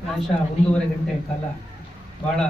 ಪ್ರಾಯಶಃ ಒಂದೂವರೆ ಗಂಟೆ ಕಾಲ ಬಹಳ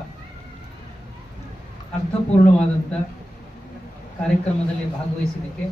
ಅರ್ಥಪೂರ್ಣವಾದಂಥ ಕಾರ್ಯಕ್ರಮದಲ್ಲಿ ಭಾಗವಹಿಸಿದ್ದಕ್ಕೆ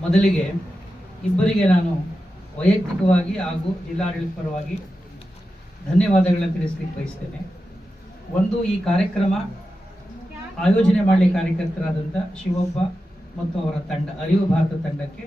ಮೊದಲಿಗೆ ಇಬ್ಬರಿಗೆ ನಾನು ವೈಯಕ್ತಿಕವಾಗಿ ಹಾಗೂ ಜಿಲ್ಲಾಡಳಿತ ಪರವಾಗಿ ಧನ್ಯವಾದಗಳನ್ನು ತಿಳಿಸ್ಲಿಕ್ಕೆ ಬಯಸ್ತೇನೆ. ಒಂದು, ಈ ಕಾರ್ಯಕ್ರಮ ಆಯೋಜನೆ ಮಾಡಲಿ ಕಾರ್ಯಕರ್ತರಾದಂಥ ಶಿವಪ್ಪ ಮತ್ತು ಅವರ ತಂಡ, ಅರಿವು ಭಾರತ ತಂಡಕ್ಕೆ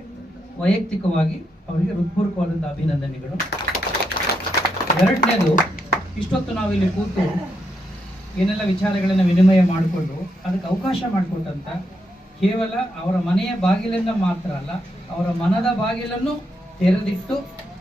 ವೈಯಕ್ತಿಕವಾಗಿ ಅವರಿಗೆ ಹೃತ್ಪೂರ್ವಕವಾದಂಥ ಅಭಿನಂದನೆಗಳು. ಎರಡನೇದು, ಇಷ್ಟೊತ್ತು ನಾವು ಇಲ್ಲಿ ಕೂತು ಏನೆಲ್ಲ ವಿಚಾರಗಳನ್ನು ವಿನಿಮಯ ಮಾಡಿಕೊಂಡು ಅದಕ್ಕೆ ಅವಕಾಶ ಮಾಡಿಕೊಟ್ಟಂತ ಕೇವಲ ಅವರ ಮನೆಯ ಬಾಗಿಲಿಂದ ಮಾತ್ರ ಅಲ್ಲ, ಅವರ ಮನದ ಬಾಗಿಲನ್ನು ತೆರೆದಿಟ್ಟು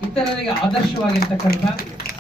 ಇತರರಿಗೆ ಆದರ್ಶವಾಗಿರ್ತಕ್ಕಂಥ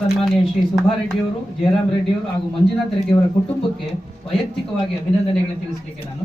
ಸನ್ಮಾನ್ಯ ಶ್ರೀ ಸುಬ್ಬಾರೆಡ್ಡಿಯವರು ಜಯರಾಮ್ ರೆಡ್ಡಿಯವರು ಹಾಗೂ ಮಂಜುನಾಥ್ ರೆಡ್ಡಿಯವರ ಕುಟುಂಬಕ್ಕೆ ವೈಯಕ್ತಿಕವಾಗಿ ಅಭಿನಂದನೆಗಳನ್ನು ತಿಳಿಸಲಿಕ್ಕೆ ನಾನು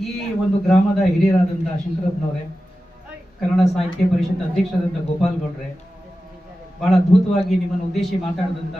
ಈ ಒಂದು ಗ್ರಾಮದ ಹಿರಿಯರಾದಂಥ ಶಂಕರಪ್ಪನವರೇ ಕನ್ನಡ ಸಾಹಿತ್ಯ ಪರಿಷತ್ ಅಧ್ಯಕ್ಷರಾದಂಥ ಗೋಪಾಲ್ ಗೌಡ್ರೆ, ಬಹಳ ಅದ್ಭುತವಾಗಿ ನಿಮ್ಮನ್ನು ಉದ್ದೇಶಿ ಮಾತಾಡಿದಂಥ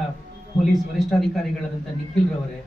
ಪೊಲೀಸ್ ವರಿಷ್ಠಾಧಿಕಾರಿಗಳಾದಂಥ ನಿಖಿಲ್ ರವರೇ,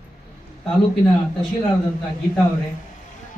ತಾಲೂಕಿನ ತಹಶೀಲಾರದಂಥ ಗೀತಾ ಅವರೇ,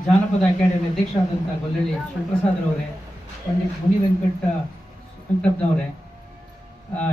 ಜಾನಪದ ಅಕಾಡೆಮಿ ಅಧ್ಯಕ್ಷರಾದಂಥ ಗೊಲ್ಲಳ್ಳಿ ಶಿವಪ್ರಸಾದ್ ರವರೇ, ಪಂಡಿತ್ ಮುನಿ ವೆಂಕಟ ವೆಂಕಟಪ್ಪನವರೇ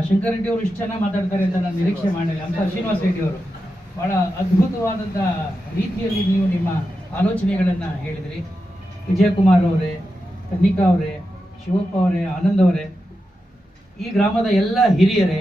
ಶಂಕರ್ ರೆಡ್ಡಿ ಅವರು ಇಷ್ಟು ಚೆನ್ನಾಗಿ ಮಾತಾಡ್ತಾರೆ ಅಂತ ನಾನು ನಿರೀಕ್ಷೆ ಮಾಡಿಲ್ಲ ಅಂತ ಶ್ರೀನಿವಾಸ ರೆಡ್ಡಿ ಅವರು. ಬಹಳ ಅದ್ಭುತವಾದಂಥ ರೀತಿಯಲ್ಲಿ ನೀವು ನಿಮ್ಮ ಆಲೋಚನೆಗಳನ್ನು ಹೇಳಿದಿರಿ. ವಿಜಯಕುಮಾರ್ ಅವರೇ ಕನ್ನಿಕಾ ಅವರೇ ಶಿವಪ್ಪ ಅವರೇ, ಆನಂದ್ ಅವರೇ, ಈ ಗ್ರಾಮದ ಎಲ್ಲ ಹಿರಿಯರೇ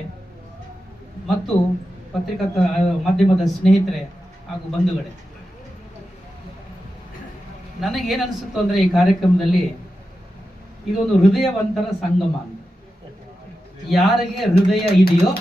ಮತ್ತು ಪತ್ರಿಕಾ ಮಾಧ್ಯಮದ ಸ್ನೇಹಿತರೆ ಹಾಗೂ ಬಂಧುಗಳೇ. ನನಗೇನು ಅನಿಸುತ್ತೋ ಅಂದರೆ ಈ ಕಾರ್ಯಕ್ರಮದಲ್ಲಿ ಇದೊಂದು ಹೃದಯವಂತರ ಸಂಗಮ ಯಾರಿಗೆ ಹೃದಯ ಇದೆಯೋ,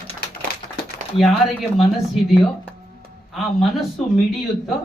ಯಾರಿಗೆ ಮನಸ್ಸಿದೆಯೋ ಆ ಮನಸ್ಸು ಮಿಡಿಯುತ್ತೋ,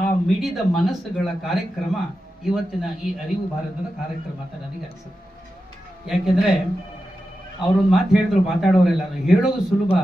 ಆ ಮಿಡಿದ ಮನಸ್ಸುಗಳ ಕಾರ್ಯಕ್ರಮ ಇವತ್ತಿನ ಈ ಅರಿವು ಭಾರತದ ಕಾರ್ಯಕ್ರಮ ಅಂತ ನನಗೆ ಅನಿಸುತ್ತೆ. ಯಾಕೆಂದ್ರೆ ಅವರೊಂದು ಮಾತು ಹೇಳಿದ್ರು ಮಾತಾಡೋರೆಲ್ಲ ಹೇಳೋದು ಸುಲಭ,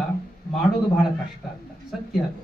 ಮಾಡೋದು ಬಹಳ ಕಷ್ಟ ಅಂತ, ಸತ್ಯ ಅದು.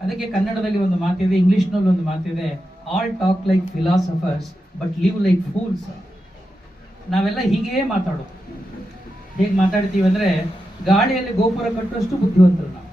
ಅದಕ್ಕೆ ಕನ್ನಡದಲ್ಲಿ ಒಂದು ಮಾತಿದೆ, ಇಂಗ್ಲಿಷ್ನಲ್ಲಿ ಒಂದು ಮಾತಿದೆ all talk like philosophers but live like fools ನಾವೆಲ್ಲ ಹೀಗೇ ಮಾತಾಡೋದು. ಹೇಗೆ ಮಾತಾಡ್ತೀವಿ ಅಂದ್ರೆ, ಗಾಳಿಯಲ್ಲಿ ಗೋಪುರ ಕಟ್ಟುವಷ್ಟು ಬುದ್ಧಿವಂತರು ನಾವು.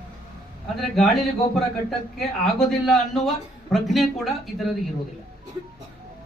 ಅಂದ್ರೆ ಗಾಳಿಯಲ್ಲಿ ಗೋಪುರ ಕಟ್ಟಕ್ಕೆ ಆಗೋದಿಲ್ಲ ಅನ್ನುವ ಪ್ರಜ್ಞೆ ಕೂಡ ಇದರಲ್ಲಿ ಇರುವುದಿಲ್ಲ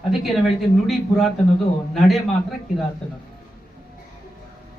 ಅದಕ್ಕೆ ನಾವು ಹೇಳ್ತೀವಿ ನುಡಿ ಪುರಾತನದು, ನಡೆ ಮಾತ್ರ ಕಿರಾತನದು.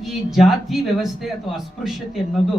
ಈ ಜಾತಿ ವ್ಯವಸ್ಥೆ ಅಥವಾ ಅಸ್ಪೃಶ್ಯತೆ ಅನ್ನೋದು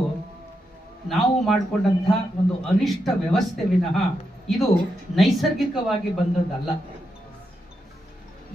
ನಾವು ಮಾಡಿಕೊಂಡಂತಹ ಒಂದು ಅನಿಷ್ಟ ವ್ಯವಸ್ಥೆ ವಿನಃ ಇದು ನೈಸರ್ಗಿಕವಾಗಿ ಬಂದದ್ದಲ್ಲ.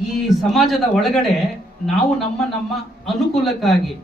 ಈ ಸಮಾಜದ ಒಳಗಡೆ ನಾವು ನಮ್ಮ ನಮ್ಮ ಅನುಕೂಲಕ್ಕಾಗಿ,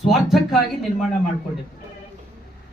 ಸ್ವಾರ್ಥಕ್ಕಾಗಿ ನಿರ್ಮಾಣ ಮಾಡಿಕೊಂಡಿದ್ದು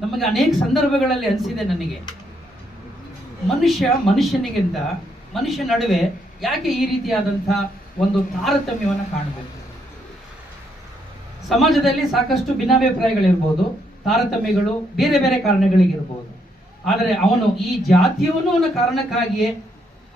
ನಮಗೆ ಅನೇಕ ಸಂದರ್ಭಗಳಲ್ಲಿ ಅನಿಸಿದೆ ನನಗೆ. ಮನುಷ್ಯ ಮನುಷ್ಯನಿಗಿಂತ ಮನುಷ್ಯ ನಡುವೆ ಯಾಕೆ ಈ ರೀತಿಯಾದಂಥ ಒಂದು ತಾರತಮ್ಯವನ್ನು ಕಾಣಬೇಕು? ಸಮಾಜದಲ್ಲಿ ಸಾಕಷ್ಟು ಭಿನ್ನಾಭಿಪ್ರಾಯಗಳಿರ್ಬೋದು, ತಾರತಮ್ಯಗಳು ಬೇರೆ ಬೇರೆ ಕಾರಣಗಳಿಗಿರ್ಬೋದು. ಆದರೆ ಅವನು ಈ ಜಾತಿಯವನು ಅನ್ನೋ ಕಾರಣಕ್ಕಾಗಿಯೇ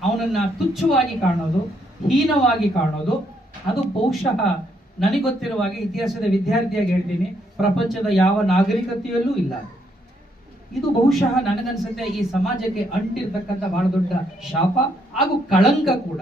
ಅವನನ್ನ ತುಚ್ಛವಾಗಿ ಕಾಣೋದು, ಹೀನವಾಗಿ ಕಾಣೋದು, ಅದು ಬಹುಶಃ ನನಗೆ ಗೊತ್ತಿರುವ ಹಾಗೆ ಇತಿಹಾಸದ ವಿದ್ಯಾರ್ಥಿಯಾಗಿ ಹೇಳ್ತೀನಿ, ಪ್ರಪಂಚದ ಯಾವ ನಾಗರಿಕತೆಯಲ್ಲೂ ಇಲ್ಲ. ಇದು ಬಹುಶಃ ನನಗನ್ಸುತ್ತೆ ಈ ಸಮಾಜಕ್ಕೆ ಅಂಟಿರ್ತಕ್ಕಂಥ ಬಹಳ ದೊಡ್ಡ ಶಾಪ ಹಾಗೂ ಕಳಂಕ ಕೂಡ.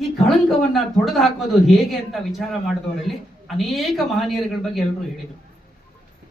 ಈ ಕಳಂಕವನ್ನ ತೊಡೆದು ಹಾಕೋದು ಹೇಗೆ ಅಂತ ವಿಚಾರ ಮಾಡಿದವರಲ್ಲಿ ಅನೇಕ ಮಹನೀಯರುಗಳ ಬಗ್ಗೆ ಎಲ್ಲರೂ ಹೇಳಿದರು.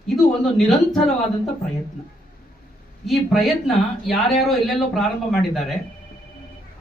ಇದು ಒಂದು ನಿರಂತರವಾದಂಥ ಪ್ರಯತ್ನ. ಈ ಪ್ರಯತ್ನ ಯಾರ್ಯಾರೋ ಎಲ್ಲೆಲ್ಲೋ ಪ್ರಾರಂಭ ಮಾಡಿದ್ದಾರೆ.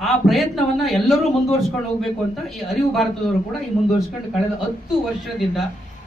ಆ ಪ್ರಯತ್ನವನ್ನು ಎಲ್ಲರೂ ಮುಂದುವರಿಸ್ಕೊಂಡು ಹೋಗಬೇಕು ಅಂತ ಈ ಅರಿವು ಭಾರತದವರು ಕೂಡ ಈ ಮುಂದುವರಿಸ್ಕೊಂಡು ಕಳೆದ ಹತ್ತು ವರ್ಷದಿಂದ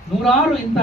ನೂರಾರು ಇಂಥ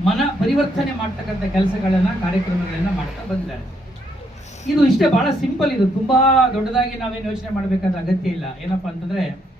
ಮನ ಪರಿವರ್ತನೆ ಮಾಡ್ತಕ್ಕಂಥ ಕೆಲಸಗಳನ್ನು, ಕಾರ್ಯಕ್ರಮಗಳನ್ನು ಮಾಡ್ತಾ ಬಂದಿದ್ದಾರೆ. ಇದು ಇಷ್ಟೇ ಬಹಳ ಸಿಂಪಲ್ ಇದು. ತುಂಬ ದೊಡ್ಡದಾಗಿ ನಾವೇನು ಯೋಚನೆ ಮಾಡಬೇಕಾದ ಅಗತ್ಯ ಇಲ್ಲ. ಏನಪ್ಪಾ ಅಂತಂದ್ರೆ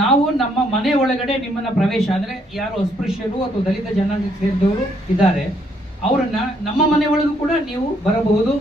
ನಾವು ನಮ್ಮ ಮನೆ ಒಳಗಡೆ ನಿಮ್ಮನ್ನ ಪ್ರವೇಶ, ಅಂದ್ರೆ ಯಾರು ಅಸ್ಪೃಶ್ಯರು ಅಥವಾ ದಲಿತ ಜನಾಂಗಕ್ಕೆ ಸೇರಿದವರು ಇದ್ದಾರೆ, ಅವರನ್ನ ನಮ್ಮ ಮನೆ ಒಳಗೂ ಕೂಡ ನೀವು ಬರಬಹುದು.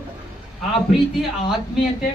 ಆ ಪ್ರೀತಿ, ಆ ಆತ್ಮೀಯತೆ,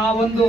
ಆ ಒಂದು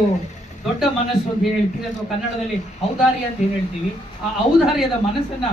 ದೊಡ್ಡ ಮನಸ್ಸು ಅಂತ ಹೇಳ್ತೀವಿ ಅಥವಾ ಕನ್ನಡದಲ್ಲಿ ಔದಾರ್ಯ ಅಂತ ಹೇಳ್ತೀವಿ, ಆ ಔದಾರ್ಯದ ಮನಸ್ಸನ್ನ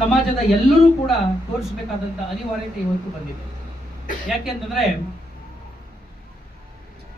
ಸಮಾಜದ ಎಲ್ಲರೂ ಕೂಡ ತೋರಿಸಬೇಕಾದಂತ ಅನಿವಾರ್ಯತೆ ಇವತ್ತು ಬಂದಿದೆ. ಯಾಕೆಂತಂದ್ರೆ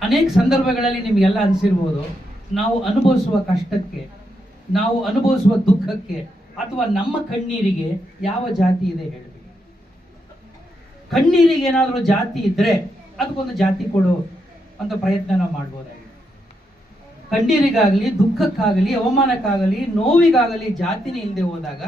ಅನೇಕ ಸಂದರ್ಭಗಳಲ್ಲಿ ನಿಮಗೆಲ್ಲ ಅನಿಸಿರ್ಬೋದು ನಾವು ಅನುಭವಿಸುವ ಕಷ್ಟಕ್ಕೆ, ನಾವು ಅನುಭವಿಸುವ ದುಃಖಕ್ಕೆ ಅಥವಾ ನಮ್ಮ ಕಣ್ಣೀರಿಗೆ ಯಾವ ಜಾತಿ ಇದೆ ಹೇಳಬೇಕು ಕಣ್ಣೀರಿಗೆ ಏನಾದರೂ ಜಾತಿ ಇದ್ರೆ ಅದಕ್ಕೊಂದು ಜಾತಿ ಕೊಡು ಅಂತ ಪ್ರಯತ್ನ ನಾವು ಮಾಡ್ಬೋದಾಗಿದೆ. ಕಣ್ಣೀರಿಗಾಗಲಿ, ದುಃಖಕ್ಕಾಗಲಿ, ಅವಮಾನಕ್ಕಾಗಲಿ, ನೋವಿಗಾಗಲಿ, ಜಾತಿನ ಹಿಂದೆ ಹೋದಾಗ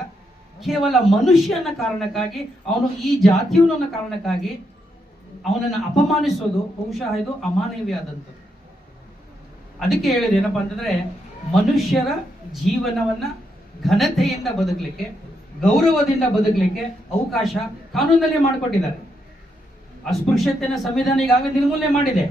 ಕೇವಲ ಮನುಷ್ಯನ ಕಾರಣಕ್ಕಾಗಿ, ಅವನು ಈ ಜಾತಿಯವನ ಕಾರಣಕ್ಕಾಗಿ ಅವನನ್ನು ಅಪಮಾನಿಸೋದು ಬಹುಶಃ ಇದು ಅಮಾನವೀಯವಾದಂಥದ್ದು ಅದಕ್ಕೆ ಹೇಳಿದ ಏನಪ್ಪ ಅಂತಂದ್ರೆ, ಮನುಷ್ಯರ ಜೀವನವನ್ನ ಘನತೆಯಿಂದ ಬದುಕಲಿಕ್ಕೆ, ಗೌರವದಿಂದ ಬದುಕಲಿಕ್ಕೆ ಅವಕಾಶ ಕಾನೂನಲ್ಲಿ ಮಾಡಿಕೊಟ್ಟಿದ್ದಾರೆ ಅಸ್ಪೃಶ್ಯತೆಯನ್ನು ಸಂವಿಧಾನ ಈಗಾಗಲೇ ನಿರ್ಮೂಲನೆ ಮಾಡಿದೆ.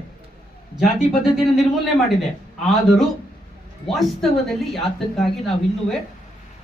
ಜಾತಿ ಪದ್ಧತಿಯನ್ನು ನಿರ್ಮೂಲನೆ ಮಾಡಿದೆ. ಆದರೂ ವಾಸ್ತವದಲ್ಲಿ ಯಾತಕ್ಕಾಗಿ ನಾವು ಇನ್ನೂ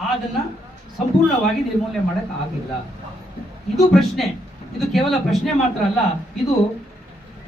ಅದನ್ನ ಸಂಪೂರ್ಣವಾಗಿ ನಿರ್ಮೂಲನೆ ಮಾಡಕ್ ಆಗಿಲ್ಲ. ಇದು ಪ್ರಶ್ನೆ. ಇದು ಕೇವಲ ಪ್ರಶ್ನೆ ಮಾತ್ರ ಅಲ್ಲ, ಇದು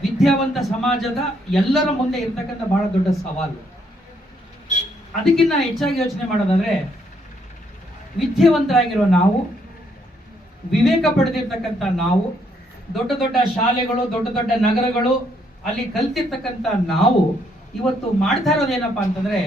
ವಿದ್ಯಾವಂತ ಸಮಾಜದ ಎಲ್ಲರ ಮುಂದೆ ಇರ್ತಕ್ಕಂಥ ಬಹಳ ದೊಡ್ಡ ಸವಾಲು. ಅದಕ್ಕಿಂತ ಹೆಚ್ಚಾಗಿ ಯೋಚನೆ ಮಾಡೋದಾದ್ರೆ ವಿದ್ಯಾವಂತರಾಗಿರುವ ನಾವು, ವಿವೇಕ ಪಡೆದಿರ್ತಕ್ಕಂಥ ನಾವು, ದೊಡ್ಡ ದೊಡ್ಡ ಶಾಲೆಗಳು, ದೊಡ್ಡ ದೊಡ್ಡ ನಗರಗಳು, ಅಲ್ಲಿ ಕಲ್ತಿರ್ತಕ್ಕಂಥ ನಾವು ಇವತ್ತು ಮಾಡ್ತಾ ಇರೋದೇನಪ್ಪ ಅಂತಂದ್ರೆ,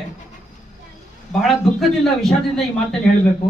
ಬಹಳ ದುಃಖದಿಂದ, ವಿಷಾದದಿಂದ ಈ ಮಾತನ್ನು ಹೇಳಬೇಕು.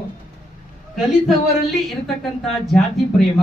ಕಲಿತವರಲ್ಲಿ ಇರತಕ್ಕಂಥ ಜಾತಿ ಪ್ರೇಮ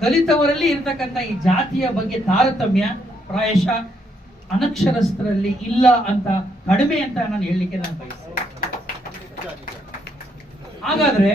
ಕಲಿತವರಲ್ಲಿ ಇರತಕ್ಕಂಥ ಈ ಜಾತಿಯ ಬಗ್ಗೆ ತಾರತಮ್ಯ, ಪ್ರಾಯಶಃ, ಅನಕ್ಷರಸ್ಥರಲ್ಲಿ ಇಲ್ಲ ಅಂತ ಕಡಿಮೆ ಅಂತ ನಾನು ಹೇಳಲಿಕ್ಕೆ ನಾನು ಬಯಸ್ತೇನೆ ಹಾಗಾದ್ರೆ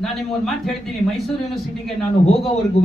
ನಾನು ನಿಮ್ಗೆ ಒಂದು ಮಾತು ಹೇಳ್ತೀನಿ. ಮೈಸೂರು ಯೂನಿವರ್ಸಿಟಿಗೆ ನಾನು ಹೋಗೋವರೆಗೂ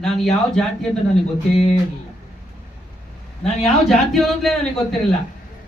ನಾನು ಯಾವ ಜಾತಿ ಅಂತ ನನಗೆ ಗೊತ್ತೇ ಇರಲಿಲ್ಲ ನಾನು ಯಾವ ಜಾತಿ ಅನ್ನೋದ್ಲೇ ನನಗೆ ಗೊತ್ತಿರಲಿಲ್ಲ.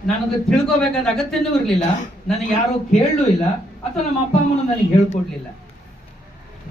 ನನಗೆ ತಿಳ್ಕೊಬೇಕಾದ ಅಗತ್ಯನೂ ಇರಲಿಲ್ಲ. ನನಗೆ ಯಾರು ಕೇಳಲೂ ಇಲ್ಲ. ಅಥವಾ ನಮ್ಮ ಅಪ್ಪ ಅಮ್ಮನೂ ನನಗೆ ಹೇಳ್ಕೊಡ್ಲಿಲ್ಲ.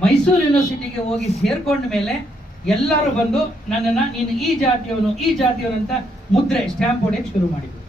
ಮೈಸೂರು ಯೂನಿವರ್ಸಿಟಿಗೆ ಹೋಗಿ ಸೇರ್ಕೊಂಡ ಮೇಲೆ ಎಲ್ಲರೂ ಬಂದು ನನ್ನನ್ನು ನೀನು ಈ ಜಾತಿಯವನು ಈ ಜಾತಿಯವನು ಅಂತ ಮುದ್ರೆ ಸ್ಟ್ಯಾಂಪ್ ಹೊಡೆಯಕ್ಕೆ ಶುರು ಮಾಡಿದ್ರು.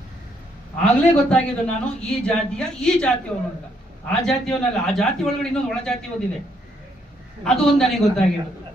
ಆಗ್ಲೇ ಗೊತ್ತಾಗಿದ್ದು ನಾನು ಈ ಜಾತಿಯ, ಈ ಜಾತಿಯವನು ಅಂತ. ಆ ಜಾತಿಯವನಲ್ಲ, ಆ ಜಾತಿ ಒಳಗಡೆ ಇನ್ನೊಂದು ಒಳ ಜಾತಿ ಒಂದಿದೆ. ಅದು ಒಂದು ನನಗೆ ಗೊತ್ತಾಗಿರೋದು.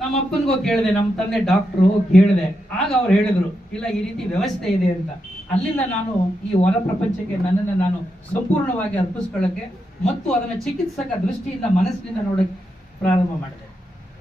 ನಮ್ಮ ಅಪ್ಪನಿಗೂ ಕೇಳಿದೆ, ನಮ್ಮ ತಂದೆ ಡಾಕ್ಟ್ರು ಕೇಳಿದೆ. ಆಗ ಅವ್ರು ಹೇಳಿದ್ರು, ಇಲ್ಲ, ಈ ರೀತಿ ವ್ಯವಸ್ಥೆ ಇದೆ ಅಂತ. ಅಲ್ಲಿಂದ ನಾನು ಈ ಹೊರ ಪ್ರಪಂಚಕ್ಕೆ ನನ್ನನ್ನು ನಾನು ಸಂಪೂರ್ಣವಾಗಿ ಅರ್ಪಿಸ್ಕೊಳ್ಳೋಕ್ಕೆ ಮತ್ತು ಅದನ್ನು ಚಿಕಿತ್ಸಕ ದೃಷ್ಟಿಯಿಂದ, ಮನಸ್ಸಿನಿಂದ ನೋಡಕ್ಕೆ ಪ್ರಾರಂಭ ಮಾಡಿದೆ.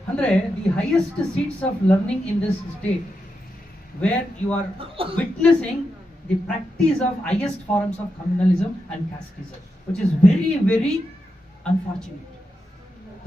ಅಂದರೆ the highest seats of learning in this state where you are witnessing the practice of highest forms of communalism and casteism which is very very unfortunate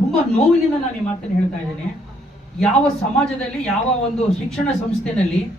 ತುಂಬ ನೋವಿನಿಂದ ನಾನು ಈ ಮಾತನ್ನು ಹೇಳ್ತಾ ಇದ್ದೇನೆ. ಯಾವ ಸಮಾಜದಲ್ಲಿ, ಯಾವ ಒಂದು ಶಿಕ್ಷಣ ಸಂಸ್ಥೆನಲ್ಲಿ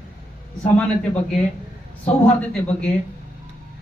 ಸಮಾನತೆ ಬಗ್ಗೆ, ಸೌಹಾರ್ದತೆ ಬಗ್ಗೆ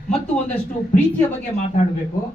ಮತ್ತು ಒಂದಷ್ಟು ಪ್ರೀತಿಯ ಬಗ್ಗೆ ಮಾತಾಡಬೇಕು,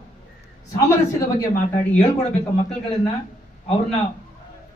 ಸಾಮರಸ್ಯದ ಬಗ್ಗೆ ಮಾತಾಡಿ, ಹೇಳ್ಕೊಡ್ಬೇಕು ಮಕ್ಕಳುಗಳನ್ನು, ಅವ್ರನ್ನ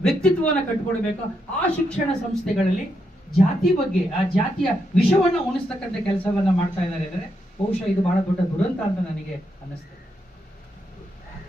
ವ್ಯಕ್ತಿತ್ವವನ್ನ ಕಟ್ಕೊಡ್ಬೇಕು. ಆ ಶಿಕ್ಷಣ ಸಂಸ್ಥೆಗಳಲ್ಲಿ ಜಾತಿ ಬಗ್ಗೆ, ಆ ಜಾತಿಯ ವಿಷವನ್ನು ಉಣಿಸ್ತಕ್ಕಂಥ ಕೆಲಸವನ್ನ ಮಾಡ್ತಾ ಇದ್ದಾರೆ. ಅಂದ್ರೆ ಬಹುಶಃ ಇದು ಬಹಳ ದೊಡ್ಡ ದುರಂತ ಅಂತ ನನಗೆ ಅನ್ನಿಸ್ತದೆ.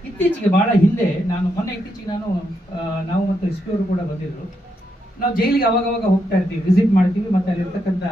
ಇತ್ತೀಚೆಗೆ ಬಹಳ ಹಿಂದೆ ನಾನು, ಮೊನ್ನೆ ಇತ್ತೀಚೆಗೆ ನಾನು ನಾವು ಮತ್ತು ಎಸ್ ಪಿ ಅವರು ಕೂಡ ಬಂದಿದ್ರು ನಾವು ಜೈಲಿಗೆ ಅವಾಗವಾಗ ಅವಾಗ ಹೋಗ್ತಾ ಇರ್ತೀವಿ ವಿಸಿಟ್ ಮಾಡ್ತೀವಿ, ಮತ್ತೆ ಅಲ್ಲಿರ್ತಕ್ಕಂಥ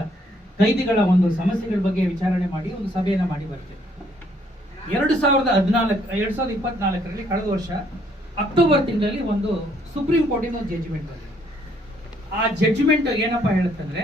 ಕೈದಿಗಳ ಒಂದು ಸಮಸ್ಯೆಗಳ ಬಗ್ಗೆ ವಿಚಾರಣೆ ಮಾಡಿ, ಒಂದು ಸಭೆಯನ್ನು ಮಾಡಿ ಬರ್ತೀವಿ. ಎರಡು ಸಾವಿರದ ಹದಿನಾಲ್ಕು, ಎರಡು ಸಾವಿರದ ಇಪ್ಪತ್ನಾಲ್ಕರಲ್ಲಿ ಕಳೆದ ವರ್ಷ ಅಕ್ಟೋಬರ್ ತಿಂಗಳಲ್ಲಿ ಒಂದು ಸುಪ್ರೀಂ ಕೋರ್ಟಿನ ಒಂದು ಜಡ್ಜ್ಮೆಂಟ್ ಬಂದಿದೆ. ಆ ಜಡ್ಜ್ಮೆಂಟ್ ಏನಪ್ಪಾ ಹೇಳುತ್ತಂದ್ರೆ,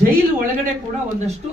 ಜೈಲು ಒಳಗಡೆ ಕೂಡ ಒಂದಷ್ಟು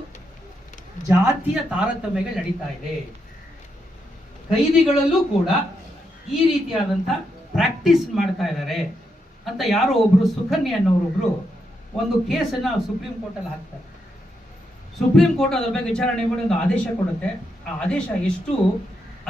ಜಾತಿಯ ತಾರತಮ್ಯಗಳು ನಡೀತಾ ಇದೆ. ಕೈದಿಗಳಲ್ಲೂ ಕೂಡ ಈ ರೀತಿಯಾದಂಥ ಪ್ರಾಕ್ಟೀಸ್ ಮಾಡ್ತಾ ಇದ್ದಾರೆ ಅಂತ ಯಾರೋ ಒಬ್ರು ಸುಕನ್ಯ ಅನ್ನೋರೊಬ್ರು ಒಂದು ಕೇಸನ್ನು ಸುಪ್ರೀಂ ಕೋರ್ಟಲ್ಲಿ ಹಾಕ್ತಾರೆ. ಸುಪ್ರೀಂ ಕೋರ್ಟ್ ಅದ್ರ ಬಗ್ಗೆ ವಿಚಾರಣೆ ಮಾಡಿ ಒಂದು ಆದೇಶ ಕೊಡುತ್ತೆ. ಆ ಆದೇಶ ಎಷ್ಟು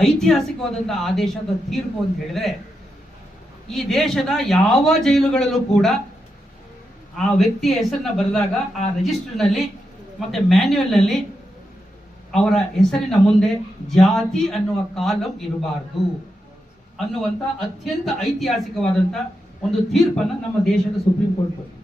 ಐತಿಹಾಸಿಕವಾದಂಥ ಆದೇಶದ ತೀರ್ಪು ಅಂತ ಹೇಳಿದ್ರೆ, ಈ ದೇಶದ ಯಾವ ಜೈಲುಗಳಲ್ಲೂ ಕೂಡ ಆ ವ್ಯಕ್ತಿಯ ಹೆಸರನ್ನ ಬರೆದಾಗ ಆ ರಿಜಿಸ್ಟರ್ನಲ್ಲಿ ಮತ್ತೆ ಮ್ಯಾನ್ಯುಯಲ್ನಲ್ಲಿ ಅವರ ಹೆಸರಿನ ಮುಂದೆ ಜಾತಿ ಅನ್ನುವ ಕಾಲಂ ಇರಬಾರದು ಅನ್ನುವಂತ ಅತ್ಯಂತ ಐತಿಹಾಸಿಕವಾದಂತ ಒಂದು ತೀರ್ಪನ್ನ ನಮ್ಮ ದೇಶದ ಸುಪ್ರೀಂ ಕೋರ್ಟ್ ಕೊಟ್ಟಿದೆ.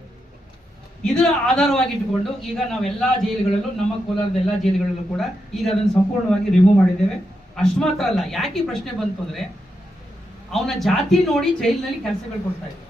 ಇದರ ಆಧಾರವಾಗಿಟ್ಟುಕೊಂಡು ಈಗ ನಾವೆಲ್ಲ ಜೈಲುಗಳಲ್ಲೂ, ನಮ್ಮ ಕೋಲಾರದ ಎಲ್ಲಾ ಜೈಲುಗಳಲ್ಲೂ ಕೂಡ ಈಗ ಅದನ್ನು ಸಂಪೂರ್ಣವಾಗಿ ರಿಮೂವ್ ಮಾಡಿದ್ದೇವೆ. ಅಷ್ಟು ಮಾತ್ರ ಅಲ್ಲ, ಯಾಕೆ ಪ್ರಶ್ನೆ ಬಂತು ಅಂದರೆ ಅವನ ಜಾತಿ ನೋಡಿ ಜೈಲಿನಲ್ಲಿ ಕೆಲಸಗಳು ಕೊಡ್ತಾ ಇದ್ದಾರೆ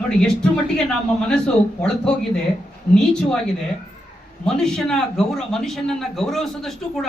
ನೋಡಿ, ಎಷ್ಟು ಮಟ್ಟಿಗೆ ನಮ್ಮ ಮನಸ್ಸು ಒಳತೋಗಿದೆ ನೀಚವಾಗಿದೆ. ಮನುಷ್ಯನ ಗೌರವ ಮನುಷ್ಯನನ್ನ ಗೌರವಿಸದಷ್ಟು ಕೂಡ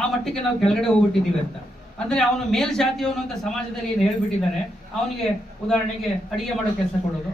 ಆ ಮಟ್ಟಿಗೆ ನಾವು ಕೆಳಗಡೆ ಹೋಗ್ಬಿಟ್ಟಿದ್ದೀವಿ ಅಂತ. ಅಂದ್ರೆ ಅವನು ಮೇಲ್ಜಾತಿಯವನು ಅಂತ ಸಮಾಜದಲ್ಲಿ ಏನು ಹೇಳ್ಬಿಟ್ಟಿದ್ದಾರೆ, ಅವನಿಗೆ ಉದಾಹರಣೆಗೆ ಅಡಿಗೆ ಮಾಡೋ ಕೆಲಸ ಕೊಡೋದು.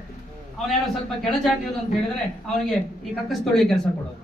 ಅವನ ಯಾರೋ ಸ್ವಲ್ಪ ಕೆಳ ಜಾತಿಯವನು ಅಂತ ಹೇಳಿದ್ರೆ ಅವನಿಗೆ ಈ ಕಕ್ಕಸ್ ತೊಳೆಯೋ ಕೆಲಸ ಕೊಡೋದು.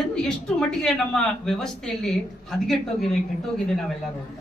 ಎಂದು ಎಷ್ಟು ಮಟ್ಟಿಗೆ ನಮ್ಮ ವ್ಯವಸ್ಥೆಯಲ್ಲಿ ಹದಗೆಟ್ಟೋಗಿದೆ, ಕೆಟ್ಟೋಗಿದೆ ನಾವೆಲ್ಲರೂ ಅಂತ.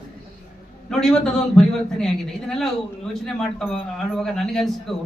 ನೋಡಿ, ಇವತ್ತು ಅದೊಂದು ಪರಿವರ್ತನೆ ಆಗಿದೆ ಇದನ್ನೆಲ್ಲ ಯೋಚನೆ ಮಾಡ್ತಾ ಆಡುವಾಗ ನನಗನ್ಸಿದ್ದು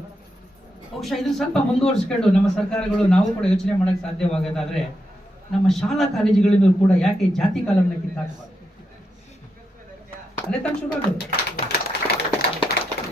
ಬಹುಶಃ ಇದು ಸ್ವಲ್ಪ ಮುಂದುವರಿಸ್ಕೊಂಡು ನಮ್ಮ ಸರ್ಕಾರಗಳು ನಾವು ಕೂಡ ಯೋಚನೆ ಮಾಡಕ್ ಸಾಧ್ಯವಾಗದಾದ್ರೆ ನಮ್ಮ ಶಾಲಾ ಕಾಲೇಜುಗಳಿಂದ ಕೂಡ ಯಾಕೆ ಜಾತಿ ಕಾಲವನ್ನ ಕಿತ್ತಾಕಬಾರ್ದು ಅಲ್ಲೇ ತಾನು ಶುರು ಆಗೋದು.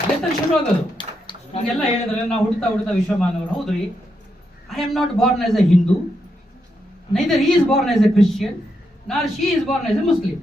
ಅಲ್ಲೇ ತನಕ ಹೇಳಿದ್ರೆ ನಾವು ಹುಡ್ತಾ ಹುಡ್ತಾ ವಿಶ್ವಮಾನವರು, ಹೌದ್ರಿ? I am not born as a Hindu neither is born as a Christian nor she is born as a Muslim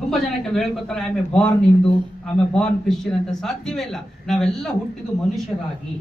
ತುಂಬಾ ಜನ ಕೆಲವು ಹೇಳ್ಕೊತಾರೆ I a born Hindu I a born Christian ಅಂತ ಸಾಧ್ಯವೇ ಇಲ್ಲ. ನಾವೆಲ್ಲ ಹುಟ್ಟಿದ್ದು ಮನುಷ್ಯರಾಗಿ.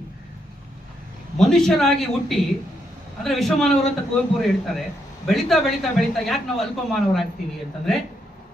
ಮನುಷ್ಯರಾಗಿ ಹುಟ್ಟಿ, ಅಂದ್ರೆ ವಿಶ್ವಮಾನವರು ಅಂತ ಕುವೆಂಪು ಹೇಳ್ತಾರೆ, ಬೆಳೀತಾ ಬೆಳೀತಾ ಬೆಳೀತಾ ಯಾಕೆ ನಾವು ಅಲ್ಪಮಾನವರಾಗ್ತೀವಿ ಅಂತಂದ್ರೆ,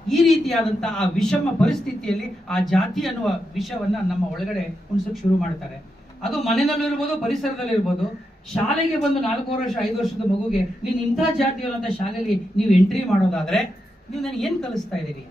ಈ ರೀತಿಯಾದಂತಹ ಆ ವಿಷಮ ಪರಿಸ್ಥಿತಿಯಲ್ಲಿ ಆ ಜಾತಿ ಅನ್ನುವ ವಿಷವನ್ನ ನಮ್ಮ ಒಳಗಡೆ ಉಣ್ಸಕ್ ಶುರು ಮಾಡ್ತಾರೆ. ಅದು ಮನೆಯಲ್ಲೂ ಇರ್ಬೋದು, ಪರಿಸರದಲ್ಲಿ ಇರ್ಬೋದು. ಶಾಲೆಗೆ ಬಂದು ನಾಲ್ಕು ವರ್ಷ, ಐದು ವರ್ಷದ ಮಗುಗೆ, ನೀನು ಇಂಥ ಜಾತಿ ಅಂತ ಶಾಲೆಯಲ್ಲಿ ನೀವು ಎಂಟ್ರಿ ಮಾಡೋದಾದ್ರೆ, ನೀವು ನನಗೆ ಏನ್ ಕಲಿಸ್ತಾ ಇದ್ದೀರಿ?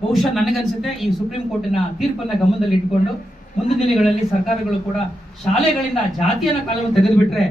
ಬಹುಶಃ ನನಗನ್ಸುತ್ತೆ ಈ ಸುಪ್ರೀಂ ಕೋರ್ಟಿನ ತೀರ್ಪನ್ನ ಗಮನದಲ್ಲಿ ಇಟ್ಕೊಂಡು ಮುಂದಿನ ದಿನಗಳಲ್ಲಿ ಸರ್ಕಾರಗಳು ಕೂಡ ಶಾಲೆಗಳಿಂದ ಜಾತಿಯನ್ನ ಕಾಲವನ್ನು ತೆಗೆದುಬಿಟ್ರೆ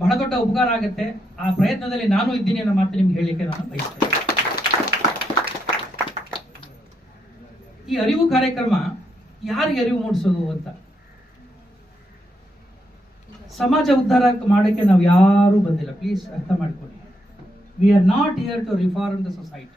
ಬಹಳ ದೊಡ್ಡ ಉಪಕಾರ ಆಗುತ್ತೆ. ಆ ಪ್ರಯತ್ನದಲ್ಲಿ ನಾನು ಇದ್ದೀನಿ ಅನ್ನೋ ಮಾತು ನಿಮ್ಗೆ ಹೇಳಲಿಕ್ಕೆ ನಾನು ಬಯಸ್ತೇನೆ. ಈ ಅರಿವು ಕಾರ್ಯಕ್ರಮ ಯಾರಿಗೆ ಅರಿವು ಮೂಡಿಸೋದು ಅಂತ? ಸಮಾಜ ಉದ್ಧಾರ ಮಾಡಕ್ಕೆ ನಾವು ಯಾರೂ ಬಂದಿಲ್ಲ. ಪ್ಲೀಸ್ ಅರ್ಥ ಮಾಡ್ಕೊಳ್ಳಿ. We are not here to reform the society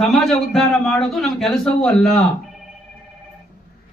ಸಮಾಜ ಉದ್ಧಾರ ಮಾಡೋದು ನಮ್ಮ ಕೆಲಸವೂ ಅಲ್ಲ.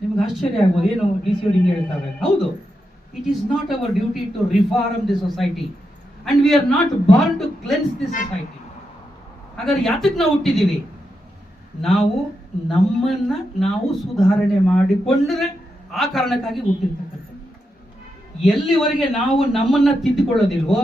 ನಿಮ್ಗೆ ಆಶ್ಚರ್ಯ ಆಗ್ಬೋದು ಏನು ಡಿ ಸಿ ಹಿಂಗೆ ಹೇಳ್ತಾರೆ ಹೌದು it is not our duty to reform the society and we are not born to cleanse the society ಹಾಗಾದ್ರೆ ಯಾತಕ್ಕೆ ನಾವು ಹುಟ್ಟಿದೀವಿ? ನಾವು ನಮ್ಮನ್ನ ನಾವು ಸುಧಾರಣೆ ಮಾಡಿಕೊಂಡ್ರೆ ಆ ಕಾರಣಕ್ಕಾಗಿ ಹುಟ್ಟಿರ್ತಕ್ಕಂಥದ್ದು. ಎಲ್ಲಿವರೆಗೆ ನಾವು ನಮ್ಮನ್ನ ತಿದ್ದುಕೊಳ್ಳೋದಿಲ್ವೋ,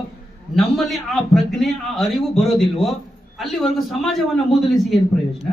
ನಮ್ಮಲ್ಲಿ ಆ ಪ್ರಜ್ಞೆ, ಆ ಅರಿವು ಬರೋದಿಲ್ವೋ, ಅಲ್ಲಿವರೆಗೂ ಸಮಾಜವನ್ನು ಮೂದಲಿಸಿ ಏನು ಪ್ರಯೋಜನ?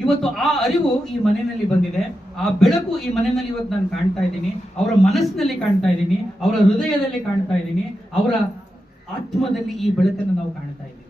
ಇವತ್ತು ಆ ಅರಿವು ಈ ಮನೆಯಲ್ಲಿ ಬಂದಿದೆ. ಆ ಬೆಳಕು ಈ ಮನೆಯಲ್ಲಿ ಇವತ್ತು ನಾನು ಕಾಣ್ತಾ ಇದ್ದೀನಿ. ಅವರ ಮನಸ್ಸಿನಲ್ಲಿ ಕಾಣ್ತಾ ಇದ್ದೀನಿ. ಅವರ ಹೃದಯದಲ್ಲಿ ಕಾಣ್ತಾ ಇದ್ದೀನಿ. ಅವರ ಆತ್ಮದಲ್ಲಿ ಈ ಬೆಳಕನ್ನು ನಾವು ಕಾಣ್ತಾ ಇದ್ದೀವಿ.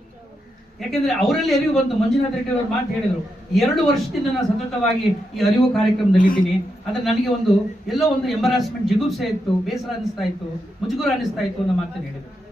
ಯಾಕೆಂದ್ರೆ ಅವರಲ್ಲಿ ಅರಿವು ಬಂತು. ಮಂಜುನಾಥ ರೆಡ್ಡಿ ಅವರು ಮಾತು ಹೇಳಿದರು. ಎರಡು ವರ್ಷದಿಂದ ನಾನು ಸತತವಾಗಿ ಈ ಅರಿವು ಕಾರ್ಯಕ್ರಮದಲ್ಲಿ ಇದ್ದೀನಿ. ಆದ್ರೆ ನನಗೆ ಒಂದು ಎಲ್ಲೋ ಒಂದು ಎಂಬರಾಸ್ಮೆಂಟ್ ಜಿಗುಪ್ಸೆ ಇತ್ತು, ಬೇಸರ ಅನಿಸ್ತಾ ಇತ್ತು, ಮುಜುಗುರ ಅನಿಸ್ತಾ ಇತ್ತು ಅನ್ನೋ ಮಾತನ್ನು ಹೇಳಿದ್ರು.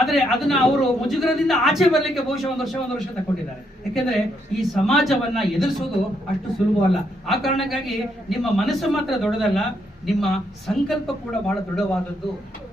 ಆದ್ರೆ ಅದನ್ನ ಅವರು ಮುಜುಗರದಿಂದ ಆಚೆ ಬರಲಿಕ್ಕೆ ಬಹುಶಃ ಒಂದು ವರ್ಷ ಒಂದು ವರ್ಷ ತಗೊಂಡಿದ್ದಾರೆ ಯಾಕೆಂದ್ರೆ ಈ ಸಮಾಜವನ್ನ ಎದುರಿಸೋದು ಅಷ್ಟು ಸುಲಭವಲ್ಲ. ಆ ಕಾರಣಕ್ಕಾಗಿ ನಿಮ್ಮ ಮನಸ್ಸು ಮಾತ್ರ ದೊಡ್ಡದಲ್ಲ, ನಿಮ್ಮ ಸಂಕಲ್ಪ ಕೂಡ ಬಹಳ ದೃಢವಾದದ್ದು.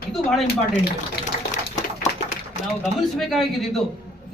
ಇದು ಬಹಳ ಇಂಪಾರ್ಟೆಂಟ್ ನಾವು ಗಮನಿಸಬೇಕಾಗಿದೆ ಇದು.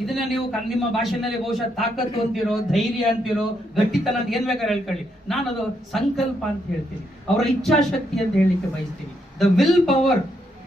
ಇದನ್ನ ನೀವು ನಿಮ್ಮ ಭಾಷೆನಲ್ಲಿ ಬಹುಶಃ ತಾಕತ್ತು ಅಂತಿರೋ, ಧೈರ್ಯ ಅಂತಿರೋ, ಗಟ್ಟಿತನ ಅಂತ ಏನ್ ಬೇಕಾದ್ರೆ ಹೇಳ್ಕೊಳ್ಳಿ. ನಾನು ಅದು ಸಂಕಲ್ಪ ಅಂತ ಹೇಳ್ತೀನಿ. ಅವರ ಇಚ್ಛಾಶಕ್ತಿ ಅಂತ ಹೇಳಲಿಕ್ಕೆ ಬಯಸ್ತೀನಿ. The will power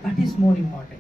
that is more important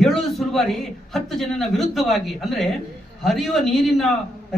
ಹೇಳೋದು ಸುಲಭ ರೀ ಹತ್ತು ಜನನ ವಿರುದ್ಧವಾಗಿ. ಅಂದ್ರೆ ಹರಿಯುವ ನೀರಿನ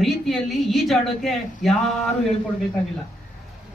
ರೀತಿಯಲ್ಲಿ ಈಜಾಡೋಕೆ ಯಾರು ಹೇಳ್ಕೊಡ್ಬೇಕಾಗಿಲ್ಲ.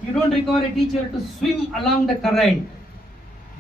You don't recover a teacher to swim along the current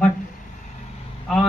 but ಆ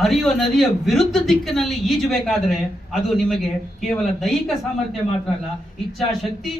ಹರಿಯುವ ನದಿಯ ವಿರುದ್ಧ ದಿಕ್ಕಿನಲ್ಲಿ ಈಜಬೇಕಾದ್ರೆ ಅದು ನಿಮಗೆ ಕೇವಲ ದೈಹಿಕ ಸಾಮರ್ಥ್ಯ ಮಾತ್ರ ಅಲ್ಲ, ಇಚ್ಛಾಶಕ್ತಿ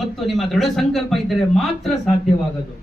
ಮತ್ತು ನಿಮ್ಮ ದೃಢ ಸಂಕಲ್ಪ ಇದ್ದರೆ ಮಾತ್ರ ಸಾಧ್ಯವಾಗದು.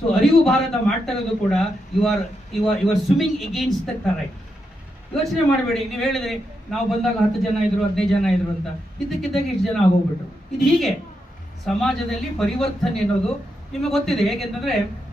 ಸೊ ಅರಿವು ಭಾರತ ಮಾಡ್ತಾ ಇರೋದು ಕೂಡ you are you are you are swimming against the correct ಯೋಚನೆ ಮಾಡಬೇಡಿ. ನೀವು ಹೇಳಿದ್ರಿ ನಾವು ಬಂದಾಗ ಹತ್ತು ಜನ ಇದ್ರು, ಹದಿನೈದು ಜನ ಇದ್ರು ಅಂತ. ಇದ್ದಕ್ಕಿದ್ದಾಗ ಇಷ್ಟು ಜನ ಆಗೋಗ್ಬಿಟ್ರು. ಇದು ಹೀಗೆ. ಸಮಾಜದಲ್ಲಿ ಪರಿವರ್ತನೆ ಅನ್ನೋದು ನಿಮಗೆ ಗೊತ್ತಿದೆ. ಹೇಗೆಂತಂದ್ರೆ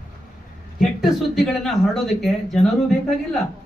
ಕೆಟ್ಟ ಸುದ್ದಿಗಳನ್ನ ಹರಡೋದಕ್ಕೆ ಜನರು ಬೇಕಾಗಿಲ್ಲ.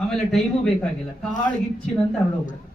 ಆಮೇಲೆ ಟೈಮು ಬೇಕಾಗಿಲ್ಲ. ಕಾಳು ಹಿಚ್ಚಿನಂತೆ ಹರಡೋಗ್ಬಿಡುತ್ತೆ.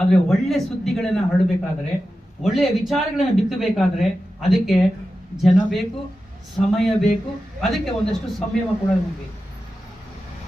ಆದರೆ ಒಳ್ಳೆ ಸುದ್ದಿಗಳನ್ನು ಹರಡಬೇಕಾದ್ರೆ, ಒಳ್ಳೆಯ ವಿಚಾರಗಳನ್ನು ಬಿತ್ತಬೇಕಾದ್ರೆ ಅದಕ್ಕೆ ಜನ ಬೇಕು, ಸಮಯ ಬೇಕು, ಅದಕ್ಕೆ ಒಂದಷ್ಟು ಸಂಯಮ ಕೂಡ ಬೇಕು.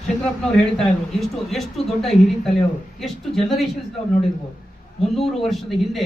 ಶಂಕರಪ್ಪನವ್ರು ಹೇಳ್ತಾ ಇದ್ರು ಎಷ್ಟು ಎಷ್ಟು ದೊಡ್ಡ ಹಿರಿ ತಲೆಯವರು, ಎಷ್ಟು ಜನರೇಷನ್ಸ್ ಅವ್ರು ನೋಡಿರ್ಬೋದು. ಮುನ್ನೂರು ವರ್ಷದ ಹಿಂದೆ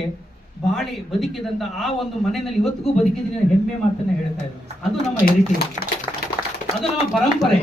ಬಾಳಿ ಬದುಕಿದಂತ ಆ ಒಂದು ಮನೆಯಲ್ಲಿ ಇವತ್ತಿಗೂ ಬದುಕಿದ್ದೀನಿ ಹೆಮ್ಮೆ ಮಾತನ್ನ ಹೇಳ್ತಾ ಇದ್ರು. ಅದು ನಮ್ಮ ಹೆರಿಟೇಜ್ ಅದು ನಮ್ಮ ಪರಂಪರೆ.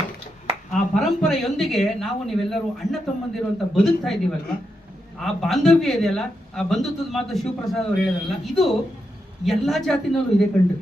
ಆ ಪರಂಪರೆಯೊಂದಿಗೆ ನಾವು ನೀವೆಲ್ಲರೂ ಅಣ್ಣ ತಮ್ಮಂದಿರು ಅಂತ ಬದುಕ್ತಾ ಇದ್ದೀವಲ್ವ? ಆ ಬಾಂಧವ್ಯ ಇದೆಯಲ್ಲ, ಆ ಬಂಧುತ್ವದ ಮಾತು ಶಿವಪ್ರಸಾದ್ ಅವರು ಹೇಳಿದ್ರಲ್ಲ, ಇದು ಎಲ್ಲಾ ಜಾತಿನಲ್ಲೂ ಇದೆ ಕಂಡು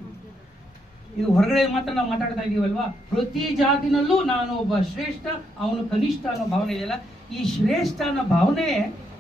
ಇದು ಹೊರಗಡೆ ಮಾತ್ರ ನಾವು ಮಾತಾಡ್ತಾ ಇದೀವಲ್ವಾ? ಪ್ರತಿ ಜಾತಿನಲ್ಲೂ ನಾನು ಒಬ್ಬ ಶ್ರೇಷ್ಠ, ಅವನು ಕನಿಷ್ಠ ಅನ್ನೋ ಭಾವನೆ ಇದೆಯಲ್ಲ? ಈ ಶ್ರೇಷ್ಠ ಅನ್ನೋ ಭಾವನೆ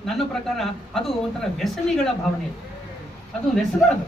ನನ್ನ ಪ್ರಕಾರ ಅದು ಒಂಥರ ವ್ಯಸನಿಗಳ ಭಾವನೆ. ಅದು ವ್ಯಸನ ಅದು.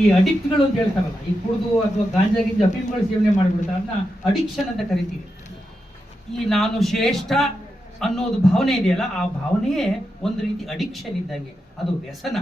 ಈ ಅಡಿಕ್ಟ್ಗಳು ಅಂತ ಹೇಳ್ತಾರಲ್ಲ, ಈ ಕುಡಿದು ಅಥವಾ ಗಾಂಜಾ ಗಿಂಜ ಅಫೀಮ್ಗಳು ಸೇವನೆ ಮಾಡಿಬಿಡ್ತಾರೆ, ಅದನ್ನ ಅಡಿಕ್ಷನ್ ಅಂತ ಕರಿತೀವಿ. ಈ ನಾನು ಶ್ರೇಷ್ಠ ಅನ್ನೋದು ಭಾವನೆ ಇದೆಯಲ್ಲ, ಆ ಭಾವನೆಯೇ ಒಂದು ರೀತಿ ಅಡಿಕ್ಷನ್ ಇದ್ದಂಗೆ. ಅದು ವ್ಯಸನ.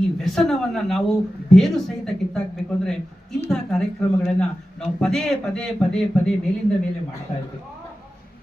ಈ ವ್ಯಸನವನ್ನ ನಾವು ಬೇರು ಸಹಿತ ಕಿತ್ತಾಕಬೇಕು ಅಂದ್ರೆ ಇಂತಹ ಕಾರ್ಯಕ್ರಮಗಳನ್ನ ನಾವು ಪದೇ ಪದೇ ಪದೇ ಪದೇ ಮೇಲಿಂದ ಮೇಲೆ ಮಾಡ್ತಾ ಇದ್ವಿ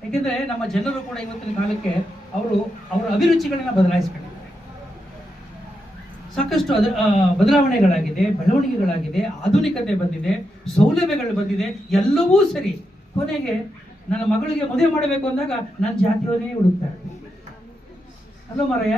ಯಾಕೆಂದ್ರೆ ನಮ್ಮ ಜನರು ಕೂಡ ಇವತ್ತಿನ ಕಾಲಕ್ಕೆ ಅವರು ಅವರ ಅಭಿರುಚಿಗಳನ್ನ ಬದಲಾಯಿಸ್ಕೊಂಡಿದ್ದಾರೆ. ಸಾಕಷ್ಟು ಅದ ಬದಲಾವಣೆಗಳಾಗಿದೆ, ಬೆಳವಣಿಗೆಗಳಾಗಿದೆ, ಆಧುನಿಕತೆ ಬಂದಿದೆ, ಸೌಲಭ್ಯಗಳು ಬಂದಿದೆ, ಎಲ್ಲವೂ ಸರಿ. ಕೊನೆಗೆ ನನ್ನ ಮಗಳಿಗೆ ಮದುವೆ ಮಾಡಬೇಕು ಅಂದಾಗ ನನ್ನ ಜಾತಿಯವನೇ ಹುಡುಕ್ತಾರೆ. ಅಲ್ಲ ಮಾರಯ್ಯ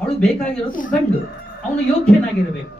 ಅವಳು ಬೇಕಾಗಿರೋದು ಗಂಡು. ಅವನು ಯೋಗ್ಯನಾಗಿರಬೇಕು.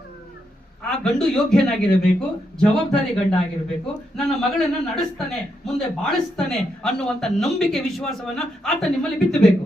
ಆ ಗಂಡು ಯೋಗ್ಯನಾಗಿರಬೇಕು, ಜವಾಬ್ದಾರಿ ಗಂಡ ಆಗಿರಬೇಕು ನನ್ನ ಮಗಳನ್ನ ನಡೆಸ್ತಾನೆ, ಮುಂದೆ ಬಾಳಿಸ್ತಾನೆ ಅನ್ನುವಂತ ನಂಬಿಕೆ, ವಿಶ್ವಾಸವನ್ನ ಆತ ನಿಮ್ಮಲ್ಲಿ ಬಿತ್ತಬೇಕು.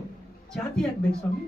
ಜಾತಿ ಆಗ್ಬೇಕು ಸ್ವಾಮಿ.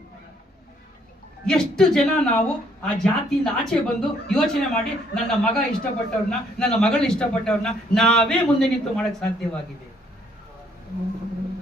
ಎಷ್ಟು ಜನ ನಾವು ಆ ಜಾತಿಯಿಂದ ಆಚೆ ಬಂದು ಯೋಚನೆ ಮಾಡಿ, ನನ್ನ ಮಗ ಇಷ್ಟಪಟ್ಟವ್ರನ್ನ, ನನ್ನ ಮಗಳು ಇಷ್ಟಪಟ್ಟವ್ರನ್ನ ನಾವೇ ಮುಂದೆ ನಿಂತು ಮಾಡಕ್ ಸಾಧ್ಯವಾಗಿದೆ.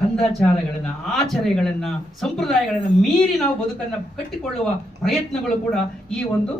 ಕಂದಾಚಾರಗಳನ್ನ ಆಚರಣೆಗಳನ್ನ, ಸಂಪ್ರದಾಯಗಳನ್ನ ಮೀರಿ ನಾವು ಬದುಕನ್ನ ಕಟ್ಟಿಕೊಳ್ಳುವ ಪ್ರಯತ್ನಗಳು ಕೂಡ ಈ ಒಂದು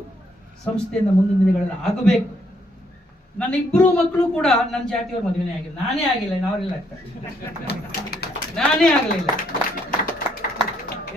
ಸಂಸ್ಥೆಯಿಂದ ಮುಂದಿನ ದಿನಗಳಲ್ಲಿ ಆಗಬೇಕು. ನನ್ನ ಇಬ್ಬರು ಮಕ್ಕಳು ಕೂಡ ನನ್ನ ಜಾತಿಯವ್ರ ಮದುವೆನೇ ಆಗಿಲ್ಲ. ನಾನೇ ಆಗಿಲ್ಲ ನಾವರೆಲ್ಲ ನಾನೇ ಆಗಲಿಲ್ಲ.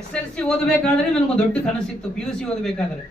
ಎಸ್ ಎಲ್ ಸಿ ಓದಬೇಕಾದ್ರೆ ನನಗೊಂದು ದೊಡ್ಡ ಕನಸಿತ್ತು, ಪಿ ಯು ಸಿ ಓದಬೇಕಾದ್ರೆ.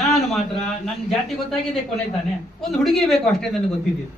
ನಾನು ಮಾತ್ರ ನನ್ನ ಜಾತಿ ಗೊತ್ತಾಗಿದೆ, ಕೊನೆ ತಾನೆ. ಒಂದು ಹುಡುಗಿ ಬೇಕು, ಅಷ್ಟೇ ನನಗೆ ಗೊತ್ತಿದ್ದೀನಿ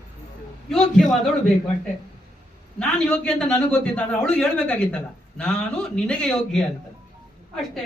ಯೋಗ್ಯವಾದವಳು ಬೇಕು, ಅಷ್ಟೇ. ನಾನು ಯೋಗ್ಯ ಅಂತ ನನಗೆ ಗೊತ್ತಿತ್ತು ಅಂದ್ರೆ ಅವಳು ಹೇಳ್ಬೇಕಾಗಿತ್ತಲ್ಲ, ನಾನು ನಿನಗೆ ಯೋಗ್ಯ ಅಂತ. ಅಷ್ಟೇ.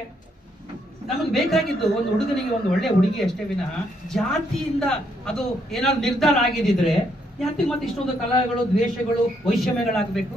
ನಮಗೆ ಬೇಕಾಗಿದ್ದು ಒಂದು ಹುಡುಗನಿಗೆ ಒಂದು ಒಳ್ಳೆ ಹುಡುಗಿ ಅಷ್ಟೇ ವಿನಃ, ಜಾತಿಯಿಂದ ಅದು ಏನಾದ್ರು ನಿರ್ಧಾರ ಆಗಿದ್ದಿದ್ರೆ ಯಾಕೆ ಮತ್ತೆ ಇಷ್ಟೊಂದು ಕಲಹಗಳು ದ್ವೇಷಗಳು, ವೈಷಮ್ಯಗಳಾಗಬೇಕು.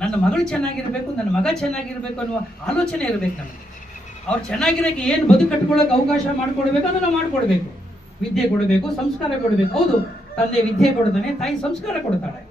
ನನ್ನ ಮಗಳು ಚೆನ್ನಾಗಿರ್ಬೇಕು, ನನ್ನ ಮಗ ಚೆನ್ನಾಗಿರ್ಬೇಕು ಅನ್ನುವ ಆಲೋಚನೆ ಇರಬೇಕು ನಮಗೆ. ಅವ್ರು ಚೆನ್ನಾಗಿರೋಕೆ ಏನು ಬದುಕು ಕಟ್ಕೊಳ್ಳೋಕೆ ಅವಕಾಶ ಮಾಡ್ಕೊಡ್ಬೇಕು, ಅದನ್ನು ಮಾಡ್ಕೊಡ್ಬೇಕು. ವಿದ್ಯೆ ಕೊಡಬೇಕು, ಸಂಸ್ಕಾರ ಕೊಡಬೇಕು. ಹೌದು, ತಂದೆ ವಿದ್ಯೆ ಕೊಡ್ತಾನೆ, ತಾಯಿ ಸಂಸ್ಕಾರ ಕೊಡ್ತಾಳೆ.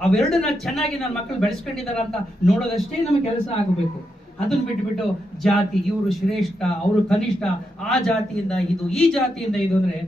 ಅವೆರಡನ್ನ ಚೆನ್ನಾಗಿ ನನ್ನ ಮಕ್ಕಳು ಬೆಳೆಸ್ಕೊಂಡಿದ್ದಾರೆ ಅಂತ ನೋಡೋದಷ್ಟೇ ನಮ್ಮ ಕೆಲಸ ಆಗಬೇಕು. ಅದನ್ನ ಬಿಟ್ಬಿಟ್ಟು ಜಾತಿ, ಇವರು ಶ್ರೇಷ್ಠ, ಅವರು ಕನಿಷ್ಠ, ಆ ಜಾತಿಯಿಂದ ಇದು, ಈ ಜಾತಿಯಿಂದ ಇದು ಅಂದ್ರೆ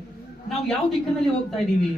ನಾವು ಯಾವ ದಿಕ್ಕಿನಲ್ಲಿ ಹೋಗ್ತಾ ಇದ್ದೀವಿ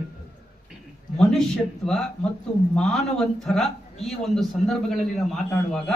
ಮನುಷ್ಯತ್ವ ಮತ್ತು ಮಾನವಂತರ ಈ ಒಂದು ಸಂದರ್ಭಗಳಲ್ಲಿ ನಾವು ಮಾತಾಡುವಾಗ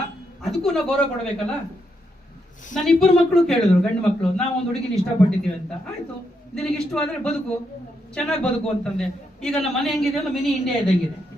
ಅದಕ್ಕೂ ನಾವು ಗೌರವ ಕೊಡಬೇಕಲ್ಲ? ನನ್ನ ಇಬ್ಬರು ಮಕ್ಕಳು ಕೇಳಿದ್ರು, ಗಂಡು ಮಕ್ಕಳು, ನಾವು ಒಂದು ಹುಡುಗಿನ ಇಷ್ಟಪಟ್ಟಿದ್ದೀವಿ ಅಂತ. ಆಯ್ತು, ನಿನಗೆ ಇಷ್ಟವಾದ್ರೆ ಬದುಕು, ಚೆನ್ನಾಗಿ ಬದುಕು ಅಂತಂದೆ. ಈಗ ನಮ್ಮ ಮನೆ ಹೆಂಗಿದೆ? ಮಿನಿ ಇಂಡಿಯಾ ಇದ್ದಂಗಿದೆ.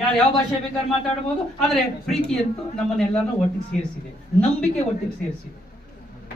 ಯಾರು ಯಾವ ಭಾಷೆ ಬೇಕಾದ್ರೆ ಮಾತಾಡಬಹುದು ಆದರೆ ಪ್ರೀತಿ ಅಂತೂ ನಮ್ಮನ್ನೆಲ್ಲರೂ ಒಟ್ಟಿಗೆ ಸೇರಿಸಿದೆ. ನಂಬಿಕೆ ಒಟ್ಟಿಗೆ ಸೇರಿಸಿದೆ.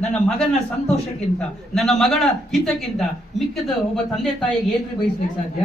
ನನ್ನ ಮಗನ ಸಂತೋಷಕ್ಕಿಂತ, ನನ್ನ ಮಗಳ ಹಿತಕ್ಕಿಂತ ಮಿಕ್ಕದ ಒಬ್ಬ ತಂದೆ ತಾಯಿಗೆ ಏನ್ರಿ ಬಯಸ್ಲಿಕ್ಕೆ ಸಾಧ್ಯ?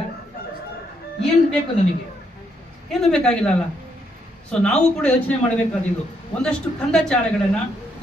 ಏನ್ ಬೇಕು ನನಗೆ? ಏನು ಬೇಕಾಗಿಲ್ಲ ಅಲ್ಲ? ಸೊ ನಾವು ಕೂಡ ಯೋಚನೆ ಮಾಡಬೇಕಾದಿದ್ದು ಒಂದಷ್ಟು ಕಂದಾಚಾರಗಳನ್ನ,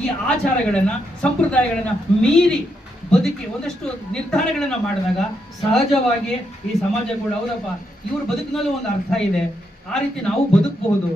ಈ ಆಚಾರಗಳನ್ನ, ಸಂಪ್ರದಾಯಗಳನ್ನ ಮೀರಿ ಬದುಕಿ ಒಂದಷ್ಟು ನಿರ್ಧಾರಗಳನ್ನ ಮಾಡಿದಾಗ ಸಹಜವಾಗಿ ಈ ಸಮಾಜ ಕೂಡ, ಹೌದಪ್ಪ, ಇವ್ರ ಬದುಕಿನಲ್ಲೂ ಒಂದು ಅರ್ಥ ಇದೆ. ಆ ರೀತಿ ನಾವು ಬದುಕಬಹುದು.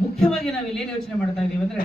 ಮುಖ್ಯವಾಗಿ ನಾವು ಇಲ್ಲಿ ಏನು ಯೋಚನೆ ಮಾಡ್ತಾ ಇದ್ದೀವಿ ಅಂದ್ರೆ,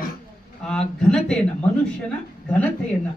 ಆ ಘನತೆಯನ್ನ, ಮನುಷ್ಯನ ಘನತೆಯನ್ನ,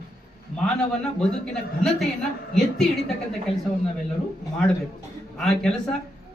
ಮಾನವನ ಬದುಕಿನ ಘನತೆಯನ್ನ ಎತ್ತಿ ಹಿಡಿತಕ್ಕಂಥ ಕೆಲಸವನ್ನು ನಾವೆಲ್ಲರೂ ಮಾಡಬೇಕು. ಆ ಕೆಲಸ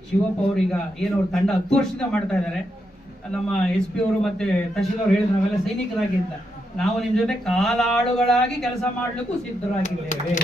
ಶಿವಪ್ಪ ಅವರೀಗ ಏನು ಅವ್ರ ತಂಡ ಹತ್ತು ವರ್ಷದಿಂದ ಮಾಡ್ತಾ ಇದ್ದಾರೆ. ನಮ್ಮ ಎಸ್ ಪಿ ಅವರು ಮತ್ತೆ ತಹಶೀಲ್ ಅವರು ಹೇಳಿದ್ರು, ನಾವೆಲ್ಲ ಸೈನಿಕರಾಗಿ ಅಂತ. ನಾವು ನಿಮ್ ಜೊತೆ ಕಾಲಾಳುಗಳಾಗಿ ಕೆಲಸ ಮಾಡ್ಲಿಕ್ಕೂ ಸಿದ್ಧರಾಗಿದ್ದೇವೆ.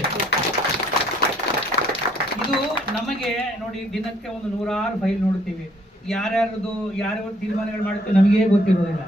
ಇದು ನಮಗೆ ನೋಡಿ ದಿನಕ್ಕೆ ಒಂದು ನೂರಾರು ಫೈಲ್ ನೋಡ್ತೀವಿ ಯಾರ್ಯಾರದು ಯಾರ್ಯಾರು ತೀರ್ಮಾನಗಳು ಮಾಡುತ್ತೆ ನಮಗೆ ಗೊತ್ತಿರೋದಿಲ್ಲ.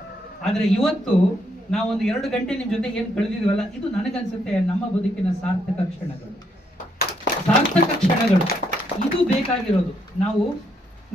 ಆದರೆ ಇವತ್ತು ನಾವೊಂದು ಎರಡು ಗಂಟೆ ನಿಮ್ಮ ಜೊತೆ ಏನು ಕಳೆದಿದ್ವಲ್ಲ, ಇದು ನನಗನ್ಸುತ್ತೆ ನಮ್ಮ ಬದುಕಿನ ಸಾರ್ಥಕ ಕ್ಷಣಗಳು. ಸಾರ್ಥಕ ಕ್ಷಣಗಳು. ಇದು ಬೇಕಾಗಿರೋದು. ನಾವು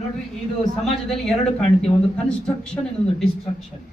ನೋಡ್ರಿ, ಇದು ಸಮಾಜದಲ್ಲಿ ಎರಡು ಕಾಣ್ತೀವಿ ಒಂದು ಕನ್ಸ್ಟ್ರಕ್ಷನ್ ಇನ್ನೊಂದು ಡಿಸ್ಟ್ರಕ್ಷನ್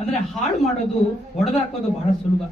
ಅಂದರೆ ಹಾಳು ಮಾಡೋದು ಒಡೆದಾಕೋದು ಬಹಳ ಸುಲಭ.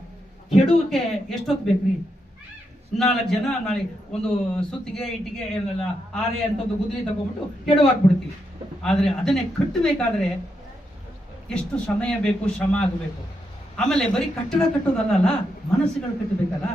ಕೆಡುವಕ್ಕೆ ಎಷ್ಟೊತ್ತು ಬೇಕ್ರಿ? ನಾಲ್ಕು ಜನ ನಾಳೆ ಒಂದು ಸುತ್ತಿಗೆ, ಇಟ್ಟಿಗೆ ಏನಲ್ಲ ಆರೆ ಅಂತ ಒಂದು ಗುದ್ಲಿ ತಗೊಂಡ್ಬಿಟ್ಟು ಕೆಡವಾಗ್ಬಿಡ್ತೀವಿ ಆದ್ರೆ ಅದನ್ನೇ ಕಟ್ಟಬೇಕಾದ್ರೆ ಎಷ್ಟು ಸಮಯ ಬೇಕು, ಶ್ರಮ ಆಗಬೇಕು. ಆಮೇಲೆ ಬರೀ ಕಟ್ಟಡ ಕಟ್ಟೋದಲ್ಲ ಮನಸ್ಸುಗಳು ಕಟ್ಟಬೇಕಲ್ಲ,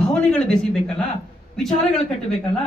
ಭಾವನೆಗಳು ಬೆಸಿಬೇಕಲ್ಲ, ವಿಚಾರಗಳು ಕಟ್ಟಬೇಕಲ್ಲ.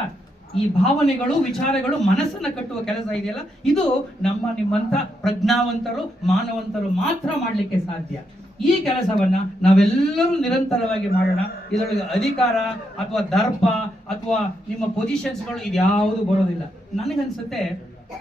ಈ ಭಾವನೆಗಳು, ವಿಚಾರಗಳು ಮನಸ್ಸನ್ನ ಕಟ್ಟುವ ಕೆಲಸ ಇದೆಯಲ್ಲ, ಇದು ನಮ್ಮ ನಿಮ್ಮಂತ ಪ್ರಜ್ಞಾವಂತರು, ಮಾನವಂತರು ಮಾತ್ರ ಮಾಡಲಿಕ್ಕೆ ಸಾಧ್ಯ. ಈ ಕೆಲಸವನ್ನ ನಾವೆಲ್ಲರೂ ನಿರಂತರವಾಗಿ ಮಾಡೋಣ. ಇದರೊಳಗೆ ಅಧಿಕಾರ ಅಥವಾ ದರ್ಪ ಅಥವಾ ನಿಮ್ಮ ಪೊಸಿಷನ್ಸ್ಗಳು ಇದ್ಯಾವುದು ಬರೋದಿಲ್ಲ. ನನಗನ್ಸುತ್ತೆ,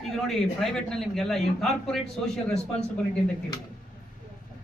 ಈಗ ನೋಡಿ ಪ್ರೈವೇಟ್ನಲ್ಲಿ ನಿಮ್ಗೆಲ್ಲ ಈ ಕಾರ್ಪೊರೇಟ್ ಸೋಷಿಯಲ್ ರೆಸ್ಪಾನ್ಸಿಬಿಲಿಟಿ ಅಂತ ಕೇಳಿ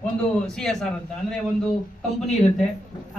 ಒಂದು ಸಿ ಎಸ್ ಆರ್ ಅಂತ, ಅಂದ್ರೆ ಒಂದು ಕಂಪನಿ ಇರುತ್ತೆ.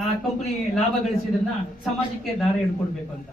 ಆ ಕಂಪನಿ ಲಾಭ ಗಳಿಸಿದನ್ನ ಸಮಾಜಕ್ಕೆ ದಾರಿ ಹಿಡ್ಕೊಡ್ಬೇಕು ಅಂತ.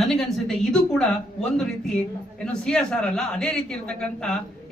ನನಗನ್ಸುತ್ತೆ, ಇದು ಕೂಡ ಒಂದು ರೀತಿ ಏನು ಸಿ ಎಸ್ ಆರ್ ಅಲ್ಲ, ಅದೇ ರೀತಿ ಇರ್ತಕ್ಕಂಥ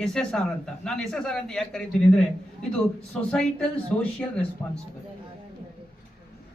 ಎಸ್ ಎಸ್ ಆರ್ ಅಂತ. ನಾನು ಎಸ್ ಎಸ್ ಆರ್ ಅಂತ ಯಾಕೆ ಕರಿತೀನಿ ಅಂದ್ರೆ, ಇದು ಸೊಸೈಟಲ್ ಸೋಷಿಯಲ್ ರೆಸ್ಪಾನ್ಸಿಬಿಲಿಟಿ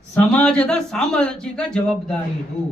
ಸಮಾಜದ ಸಾಮಾಜಿಕ ಜವಾಬ್ದಾರಿ ಇದು.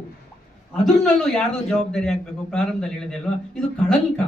ಅದ್ರನ್ನಲ್ಲೂ ಯಾರು ಜವಾಬ್ದಾರಿ ಆಗ್ಬೇಕು? ಪ್ರಾರಂಭದಲ್ಲಿ ಹೇಳಿದೆ ಅಲ್ವಾ? ಇದು ಕಳಂಕ.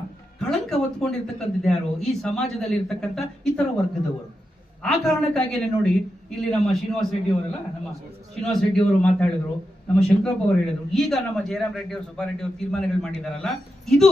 ಕಳಂಕ ಹೊತ್ಕೊಂಡಿರ್ತಕ್ಕಂಥದ್ದು ಯಾರು? ಈ ಸಮಾಜದಲ್ಲಿ ಇರ್ತಕ್ಕಂಥ ಇತರ ವರ್ಗದವರು. ಆ ಕಾರಣಕ್ಕಾಗಿಯೇ ನೋಡಿ, ಇಲ್ಲಿ ನಮ್ಮ ಶ್ರೀನಿವಾಸ ರೆಡ್ಡಿ ಅವರಲ್ಲ, ನಮ್ಮ ಶ್ರೀನಿವಾಸ ರೆಡ್ಡಿ ಅವರು ಮಾತಾಡಿದ್ರು. ನಮ್ಮ ಶಂಕರಪ್ಪ ಅವರು ಹೇಳಿದರು. ಈಗ ನಮ್ಮ ಜಯರಾಮ್ ರೆಡ್ಡಿ ಅವರು ಸುಬ್ಬಾರೆಡ್ಡಿ ಅವರು ತೀರ್ಮಾನಗಳು ಮಾಡಿದಾರಲ್ಲ, ಇದು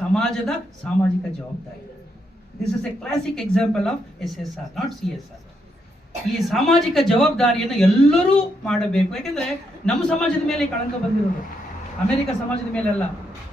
ಸಮಾಜದ ಸಾಮಾಜಿಕ ಜವಾಬ್ದಾರಿ. This is a classic example of S S R not C S R ಈ ಸಾಮಾಜಿಕ ಜವಾಬ್ದಾರಿಯನ್ನು ಎಲ್ಲರೂ ಮಾಡಬೇಕು. ಯಾಕೆಂದ್ರೆ ನಮ್ಮ ಸಮಾಜದ ಮೇಲೆ ಕಳಂಕ ಬಂದಿರೋದು. ಅಮೆರಿಕ ಸಮಾಜದ ಮೇಲೆ ಅಲ್ಲ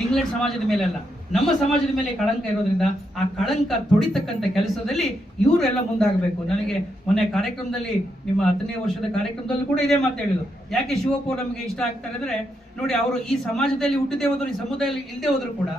ಇಂಗ್ಲೆಂಡ್ ಸಮಾಜದ ಮೇಲೆ ಅಲ್ಲ ನಮ್ಮ ಸಮಾಜದ ಮೇಲೆ ಕಳಂಕ ಇರೋದ್ರಿಂದ ಆ ಕಳಂಕ ತೊಡಿತಕ್ಕಂಥ ಕೆಲಸದಲ್ಲಿ ಇವರೆಲ್ಲ ಮುಂದಾಗಬೇಕು. ನನಗೆ ಮೊನ್ನೆ ಕಾರ್ಯಕ್ರಮದಲ್ಲಿ ನಿಮ್ಮ ಹತ್ತನೇ ವರ್ಷದ ಕಾರ್ಯಕ್ರಮದಲ್ಲೂ ಕೂಡ ಇದೇ ಮಾತು ಹೇಳಿದ್ರು. ಯಾಕೆ ಶಿವಪ್ಪ ನಮಗೆ ಇಷ್ಟ ಆಗ್ತಾರೆ ಅಂದ್ರೆ, ನೋಡಿ ಅವರು ಈ ಸಮಾಜದಲ್ಲಿ ಹುಟ್ಟದೇ ಹೋದ್ರು, ಈ ಸಮುದಾಯದಲ್ಲಿ ಇಲ್ಲದೆ ಹೋದ್ರು ಕೂಡ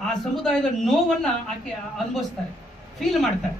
ಆ ಸಮುದಾಯದ ನೋವನ್ನ ಆಕೆ ಅನುಭವಿಸ್ತಾರೆ ಫೀಲ್ ಮಾಡ್ತಾರೆ.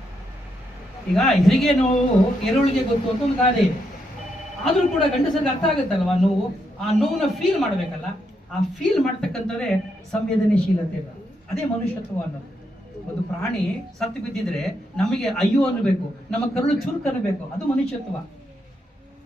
ಈಗ ಹೆರಿಗೆ ನೋವು ಎರುಳಿಗೆ ಗೊತ್ತು ಅಂತ ಒಂದು ಗಾದೆ ಇದೆ. ಆದ್ರೂ ಕೂಡ ಗಂಡಸರಿಗೆ ಅರ್ಥ ಆಗುತ್ತಲ್ವಾ ನೋವು? ಆ ನೋವನ್ನ ಫೀಲ್ ಮಾಡಬೇಕಲ್ಲ? ಆ ಫೀಲ್ ಮಾಡ್ತಕ್ಕಂಥದ್ದೇ ಸಂವೇದನೆಶೀಲತೆ ಅಂತ. ಅದೇ ಮನುಷ್ಯತ್ವ ಅನ್ನೋದು ಒಂದು ಪ್ರಾಣಿ ಸತ್ತು ಬಿದ್ದಿದ್ರೆ ನಮಗೆ ಅಯ್ಯೋ ಅನ್ನಬೇಕು, ನಮ್ಮ ಕರುಳು ಚುರುಕು ಅನ್ನಬೇಕು, ಅದು ಮನುಷ್ಯತ್ವ.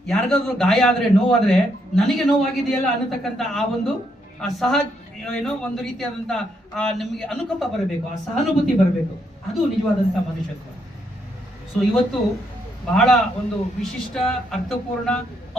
ಯಾರಿಗಾದ್ರೂ ಗಾಯ ಆದ್ರೆ, ನೋವಾದ್ರೆ ನನಗೆ ನೋವಾಗಿದೆಯಲ್ಲ ಅನ್ನತಕ್ಕಂಥ ಆ ಒಂದು, ಆ ಸಹ, ಏನೋ ಒಂದು ರೀತಿಯಾದಂತ ಆ ನಮಗೆ ಅನುಕಂಪ ಬರಬೇಕು, ಆ ಸಹಾನುಭೂತಿ ಬರಬೇಕು. ಅದು ನಿಜವಾದಂತ ಮನುಷ್ಯತ್ವ. ಸೊ ಇವತ್ತು ಬಹಳ ಒಂದು ವಿಶಿಷ್ಟ, ಅರ್ಥಪೂರ್ಣ,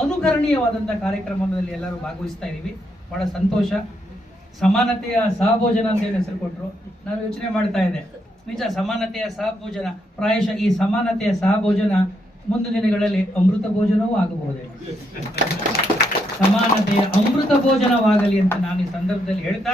ಅನುಕರಣೀಯವಾದಂಥ ಕಾರ್ಯಕ್ರಮದಲ್ಲಿ ಎಲ್ಲರೂ ಭಾಗವಹಿಸ್ತಾ ಇದ್ದೀವಿ ಬಹಳ ಸಂತೋಷ. ಸಮಾನತೆಯ ಸಹಭೋಜನ ಅಂತ ಹೇಳಿ ಹೆಸರು ಕೊಟ್ಟರು ನಾನು ಯೋಚನೆ ಮಾಡ್ತಾ ಇದ್ದೆ. ನಿಜ, ಸಮಾನತೆಯ ಸಹಭೋಜನ ಪ್ರಾಯಶಃ ಈ ಸಮಾನತೆಯ ಸಹಭೋಜನ ಮುಂದಿನ ದಿನಗಳಲ್ಲಿ ಅಮೃತ ಭೋಜನವೂ ಆಗಬಹುದೇ? ಸಮಾನತೆಯ ಅಮೃತ ಭೋಜನವಾಗಲಿ ಅಂತ ನಾನು ಈ ಸಂದರ್ಭದಲ್ಲಿ ಹೇಳ್ತಾ,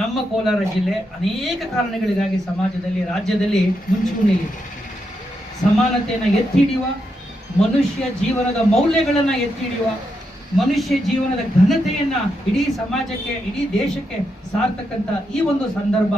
ನಮ್ಮ ಕೋಲಾರ ಜಿಲ್ಲೆ ಅನೇಕ ಕಾರಣಗಳಿಗಾಗಿ ಸಮಾಜದಲ್ಲಿ, ರಾಜ್ಯದಲ್ಲಿ ಮುಂಚೂಣಿಯಲ್ಲಿದೆ ಸಮಾನತೆಯನ್ನು ಎತ್ತಿ ಹಿಡಿಯುವ ಮನುಷ್ಯ ಜೀವನದ ಮೌಲ್ಯಗಳನ್ನು ಎತ್ತಿ ಹಿಡಿಯುವ ಮನುಷ್ಯ ಜೀವನದ ಘನತೆಯನ್ನ ಇಡೀ ಸಮಾಜಕ್ಕೆ, ಇಡೀ ದೇಶಕ್ಕೆ ಸಾರ್ತಕ್ಕಂಥ ಈ ಒಂದು ಸಂದರ್ಭ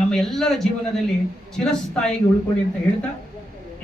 ನಮ್ಮ ಎಲ್ಲರ ಜೀವನದಲ್ಲಿ ಚಿರಸ್ಥಾಯಿಗೆ ಉಳ್ಕೊಳ್ಳಿ ಅಂತ ಹೇಳ್ತಾ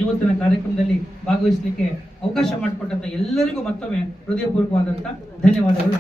ಇವತ್ತಿನ ಕಾರ್ಯಕ್ರಮದಲ್ಲಿ ಭಾಗವಹಿಸಲಿಕ್ಕೆ ಅವಕಾಶ ಮಾಡಿಕೊಟ್ಟಂತ ಎಲ್ಲರಿಗೂ ಮತ್ತೊಮ್ಮೆ ಹೃದಯಪೂರ್ವಕವಾದಂಥ ಧನ್ಯವಾದಗಳು.